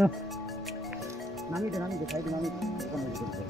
না নামিয়ে দে নামিয়ে দে সাইডে নামিয়ে দে ওখানে রেখে দে।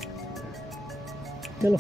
চলো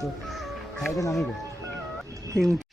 তো সাইডে নামিয়ে দে এই তো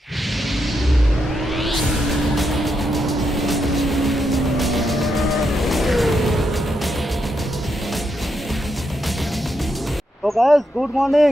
গাইস গুড মর্নিং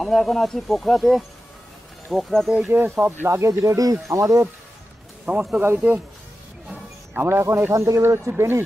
আমরা এখন আছি পোখরাতে। পোখরাতে এই যে সব লাগেজ রেডি আমাদের সমস্ত গাড়িতে। আমরা এখন এখান থেকে বেরোচ্ছি বেনি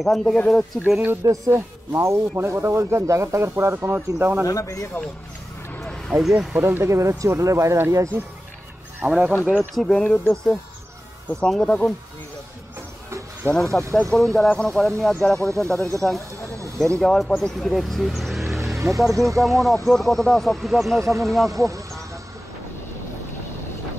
এখান থেকে বেরোচ্ছি বেনির উদ্দেশ্যে। মাও ফোনে কথা বলছেন জ্যাকেট ট্যাকেট পরার কোনো চিন্তা ভাবনা নেই বেরিয়ে এই যে হোটেল থেকে বেরোচ্ছি হোটেলের বাইরে দাঁড়িয়ে আছি। আমরা এখন বেরোচ্ছি বেনির উদ্দেশ্যে। তো সঙ্গে থাকুন। চ্যানেল সাবস্ক্রাইব করুন যারা এখনও করেননি আর যারা করেছেন তাদেরকে থ্যাংকস বেনি যাওয়ার পথে কী কী দেখছি? নেতার ভিউ কেমন? অফরোড কতটা? সব কিছু আপনাদের সামনে নিয়ে আসব।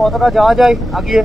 কতটা যাওয়া যায় আগিয়ে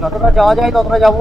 যতটা যাওয়া যায় ততটা যাব।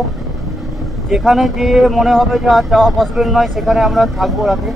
যেখানে যে মনে হবে যে আর যাওয়া পসিবল নয়, সেখানে আমরা থাকব রাতে।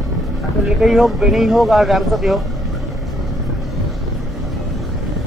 লেটেই হোক বেনেই হোক আর র্যামসোতে হোক।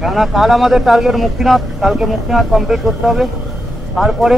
কেননা কাল আমাদের টার্গেট মুক্তিনাথ, কালকে মুক্তিনাথ কমপ্লিট করতে হবে। তারপরে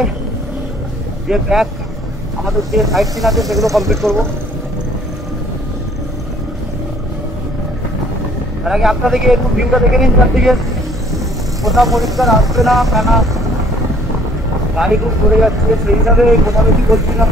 যে ব্যাক আমাদের যে সাইট সিন আছে সেগুলো কমপ্লিট করব। তার আগে আপনাদেরকে একটু ভিউটা দেখে নিন চারদিকে। কোথাও পরিষ্কার আসছে না কেন গাড়ি খুব ঘুরে যাচ্ছে, সেই হিসাবে কোথাও বেশি করছি না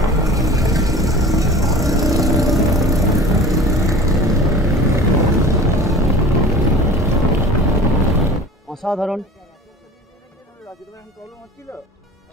অসাধারণ।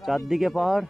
চারদিকে পাহাড়,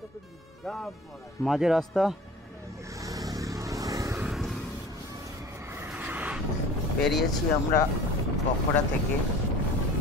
মাঝে রাস্তা। বেরিয়েছি আমরা পকড়া থেকে।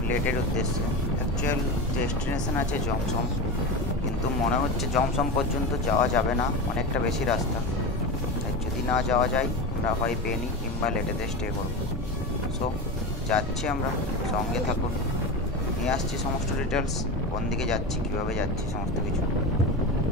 লেটের উদ্দেশ্যে। অ্যাকচুয়াল ডেস্টিনেশন আছে জমসম। কিন্তু মনে হচ্ছে জমসম পর্যন্ত যাওয়া যাবে না, অনেকটা বেশি রাস্তা। তাই যদি না যাওয়া যায়, আমরা হয় বেনি কিংবা লেটেতে স্টে করব। সো যাচ্ছি আমরা, সঙ্গে থাকুন। নিয়ে আসছি সমস্ত ডিটেলস কোন দিকে যাচ্ছি, কীভাবে যাচ্ছি, সমস্ত কিছু।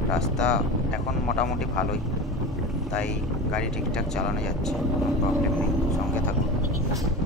রাস্তা এখন মোটামুটি ভালোই। তাই গাড়ি ঠিকঠাক চালানো যাচ্ছে, কোনো প্রবলেম নেই, সঙ্গে থাকুন।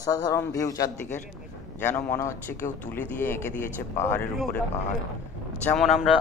অসাধারণ ভিউ চারদিকের। যেন মনে হচ্ছে কেউ তুলে দিয়ে এঁকে দিয়েছে পাহাড়ের উপরে পাহাড়। যেমন আমরা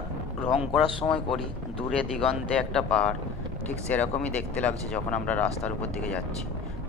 রং করার সময় করি, দূরে দিগন্তে একটা পাহাড়। ঠিক সেরকমই দেখতে লাগছে যখন আমরা রাস্তার উপর দিকে যাচ্ছি।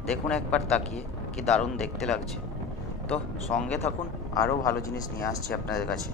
দেখুন একবার তাকিয়ে, কি দারুণ দেখতে লাগছে। তো সঙ্গে থাকুন, আরও ভালো জিনিস নিয়ে আসছি আপনাদের কাছে।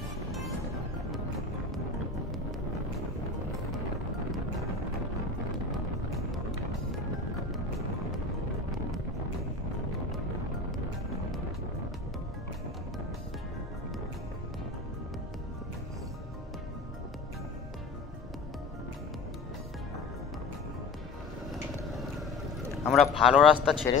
আমরা ভালো রাস্তা ছেড়ে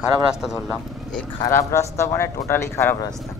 খারাপ রাস্তা ধরলাম। এই খারাপ রাস্তা মানে টোটালি খারাপ রাস্তা।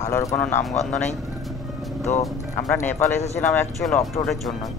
ভালোর কোনো নামগন্ধ নেই। তো আমরা নেপাল এসেছিলাম অ্যাকচুয়াল অফ রোডের জন্যই।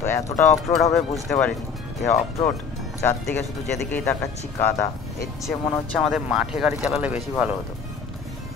তো এতটা অফরোড হবে বুঝতে পারিনি। এ অফরোড চারদিকে শুধু যেদিকেই তাকাচ্ছি কাদা। এর চেয়ে মনে হচ্ছে আমাদের মাঠে গাড়ি চালালে বেশি ভালো হতো।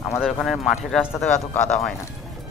আমাদের ওখানে মাঠের রাস্তাতেও এত কাদা হয় না।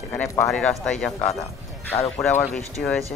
এখানে পাহাড়ি রাস্তায় যা কাদা। তার উপরে আবার বৃষ্টি হয়েছে।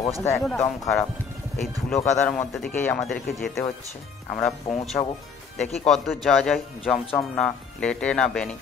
অবস্থা একদম খারাপ। এই ধুলো কাদার মধ্যে দিকেই আমাদেরকে যেতে হচ্ছে। আমরা পৌঁছাবো। দেখি কতদূর যাওয়া যায়। জমজম না, লেটে না বেনি।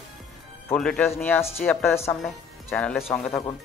ফুল ডিটেলস নিয়ে আসছি আপনাদের সামনে। চ্যানেলের সঙ্গে থাকুন।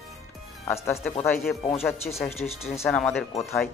আস্তে আস্তে কোথায় যেয়ে পৌঁছাচ্ছি, শেষ ডেস্টিনেশান আমাদের কোথায়?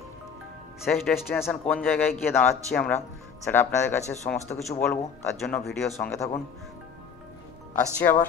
শেষ ডেস্টিনেশন কোন জায়গায় গিয়ে দাঁড়াচ্ছি আমরা, সেটা আপনাদের কাছে সমস্ত কিছু বলব। তার জন্য ভিডিও সঙ্গে থাকুন। আসছি আবার।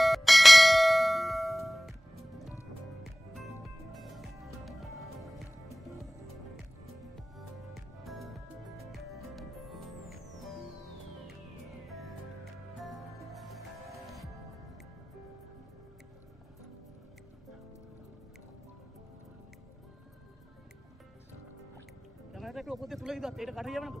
ক্যামেরাটা একটু ওপর দিয়ে তুলে দিতে এটা কাটা যাবে না তো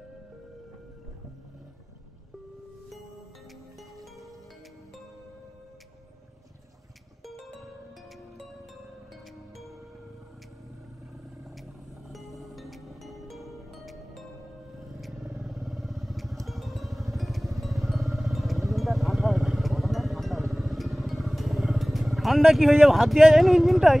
ঠান্ডা কি হয়ে যাবে? হাত দেওয়া যায় না ইঞ্জিনটাই।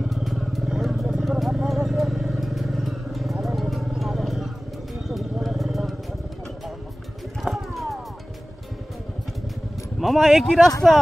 মামা একই রাস্তা?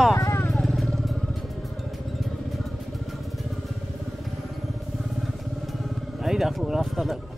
এই দেখো রাস্তা দেখো।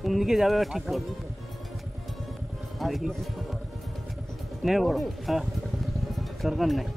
কোন দিকে যাবে এবার ঠিক করো। দেখি নেই বড় হ্যাঁ। সরকার নেই।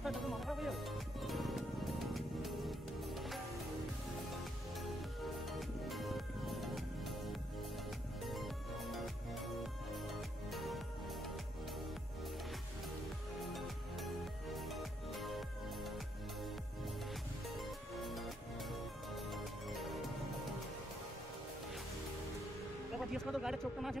একবার জিজ্ঞেস করো গাড়ির চোখ টানা আছে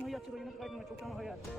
ইঞ্জিন গরম হয়ে যাচ্ছে ওই জন্য তো গাড়ি চোখ টানা হয়ে যাচ্ছে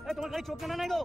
এই, তোমার গাড়ি চোখ টানা নাই তো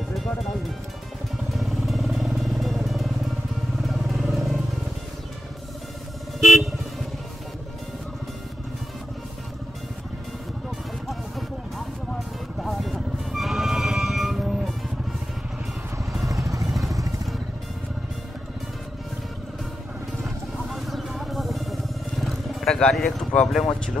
একটা গাড়ির একটু প্রবলেম হচ্ছিল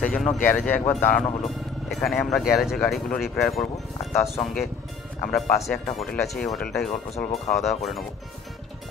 সেই জন্য গ্যারেজে একবার দাঁড়ানো হলো। এখানে আমরা গ্যারেজে গাড়িগুলো রিপেয়ার করব, আর তার সঙ্গে আমরা পাশে একটা হোটেল আছে, এই হোটেলটায় অল্প স্বল্প খাওয়া দাওয়া করে নেব।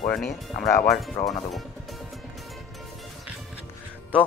করে নিয়ে আমরা আবার রওনা দেবো। তো,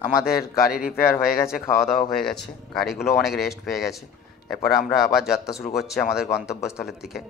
আমাদের গাড়ি রিপেয়ার হয়ে গেছে, খাওয়া দাওয়া হয়ে গেছে, গাড়িগুলো অনেক রেস্ট পেয়ে গেছে। এরপর আমরা আবার যাত্রা শুরু করছি আমাদের গন্তব্যস্থলের দিকে।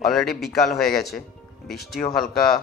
অলরেডি বিকাল হয়ে গেছে, বৃষ্টিও হালকা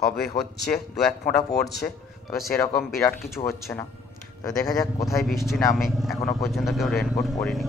হবে, হচ্ছে দু এক ফোঁটা পড়ছে। তবে সেরকম বিরাট কিছু হচ্ছে না। তবে দেখা যাক কোথায় বৃষ্টি নামে। এখনও পর্যন্ত কেউ রেনকোট পরিনি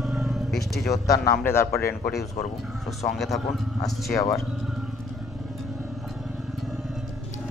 বৃষ্টি জোরদার নামলে তারপর রেনকোট ইউজ করব। তো সঙ্গে থাকুন, আসছি আবার।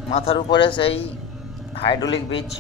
মাথার উপরে সেই হাইড্রোলিক ব্রিজ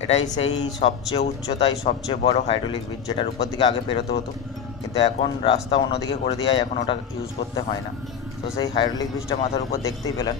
এটাই সেই সবচেয়ে উচ্চতায় সবচেয়ে বড় হাইড্রোলিক ব্রিজ যেটার উপর দিকে আগে পেরোতে হতো। কিন্তু এখন রাস্তা অন্যদিকে করে দেওয়ায় এখন ওটা ইউজ করতে হয় না। তো সেই হাইড্রোলিক ব্রিজটা মাথার উপর দেখতেই পেলেন।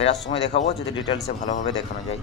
ফেরার সময় দেখাবো যদি ডিটেলসে ভালোভাবে দেখানো যায়।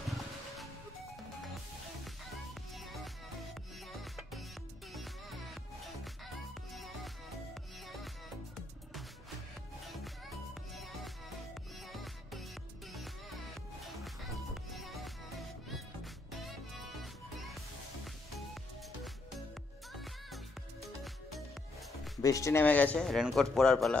বৃষ্টি নেমে গেছে রেনকোট পরার পালা।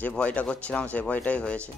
যে ভয়টা করছিলাম সে ভয়টাই হয়েছে।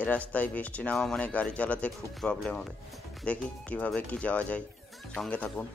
এ রাস্তায় বৃষ্টি নেওয়া মানে গাড়ি চালাতে খুব প্রবলেম হবে। দেখি কীভাবে কি যাওয়া যায়। সঙ্গে থাকুন।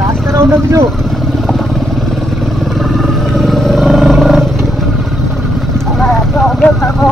রাস্তাটা অন্য কিছু। বৃষ্টি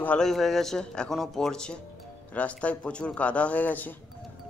ভালোই হয়ে গেছে এখনও পড়ছে। রাস্তায় প্রচুর কাদা হয়ে গেছে।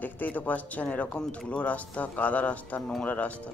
দেখতেই তো পাচ্ছেন, এরকম ধুলো রাস্তা, কাদা রাস্তা, নোংরা রাস্তা।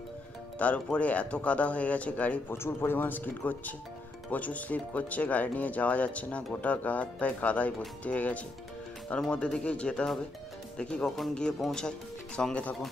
তার উপরে এত কাদা হয়ে গেছে, গাড়ি প্রচুর পরিমাণ স্কিড করছে। প্রচুর স্লিপ করছে, গাড়ি নিয়ে যাওয়া যাচ্ছে না, গোটা গা হাত পায়ে কাদায় ভর্তি হয়ে গেছে। তার মধ্যে দিকেই যেতে হবে, দেখি কখন গিয়ে পৌঁছায়, সঙ্গে থাকুন।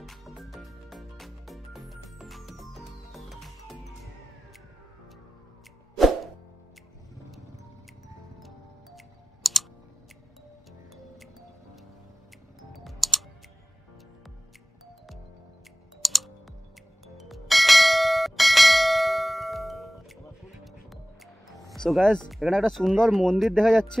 সো গ্যাস এখানে একটা সুন্দর মন্দির দেখা যাচ্ছে।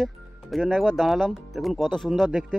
ওই জন্য একবার দাঁড়ালাম, দেখুন কত সুন্দর দেখতে।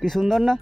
কি সুন্দর না?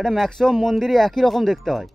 এটা ম্যাক্সিমাম মন্দিরই একই রকম দেখতে হয়।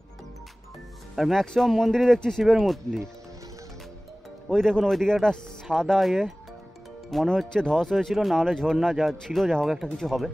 আর ম্যাক্সিমাম মন্দিরই দেখছি শিবের মন্দির। ওই দেখুন, ওইদিকে একটা সাদা ইয়ে মনে হচ্ছে ধস হয়েছিল নাহলে ঝর্ণা যা ছিল, যা হোক, একটা কিছু হবে।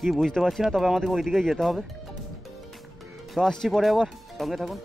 কি বুঝতে পারছি না, তবে আমাদেরকে ওইদিকেই যেতে হবে। তো আসছি পরে আবার সঙ্গে থাকুন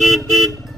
What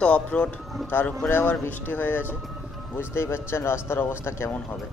তো অফ রোড তার উপরে আবার বৃষ্টি হয়ে গেছে। বুঝতেই পারছেন রাস্তার অবস্থা কেমন হবে।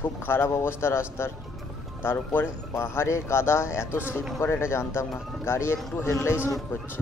খুব খারাপ অবস্থা রাস্তার। তার উপরে পাহাড়ে কাদা এত স্লিপ করে এটা জানতাম না। গাড়ি একটু হেললেই স্লিপ করছে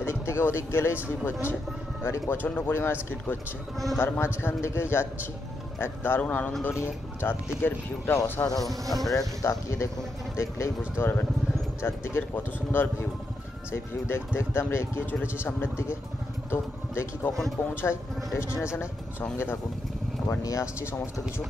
এদিক থেকে ওদিক গেলেই স্লিপ হচ্ছে। গাড়ি প্রচণ্ড পরিমাণে স্কিড করছে। তার মাঝখান দিকেই যাচ্ছি। এক দারুণ আনন্দ নিয়ে। চারদিকের ভিউটা অসাধারণ। আপনারা একটু তাকিয়ে দেখুন, দেখলেই বুঝতে পারবেন। চারদিকের কত সুন্দর ভিউ সেই ভিউ দেখতে দেখতে আমরা এগিয়ে চলেছি সামনের দিকে। তো দেখি কখন পৌঁছাই ডেস্টিনেশনে সঙ্গে থাকুন। আবার নিয়ে আসছি সমস্ত কিছু।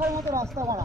চিড়িয়াখানার মতো রাস্তা করা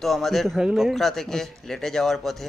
তো আমাদের পোখরা থেকে লেটে যাওয়ার পথে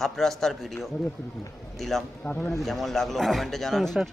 হাফ রাস্তার ভিডিও। দিলাম? কেমন লাগল কমেন্টে স্টার্ট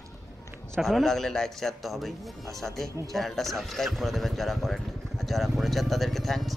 স্টার্ট ভালো লাগলে লাইক শেয়ার তো হবেই। আর সাথে চ্যানেলটা সাবস্ক্রাইব করে দেবেন যারা করেননি আর যারা করেছেন তাদেরকে থ্যাঙ্কস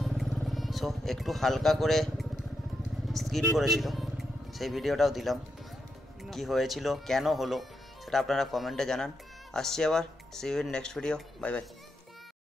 সো একটু হালকা করে স্কিপ করেছিল। সেই ভিডিওটাও দিলাম। কি হয়েছিল কেন হলো সেটা আপনারা কমেন্টে জানান। আসছি আবার। See you in next video bye bye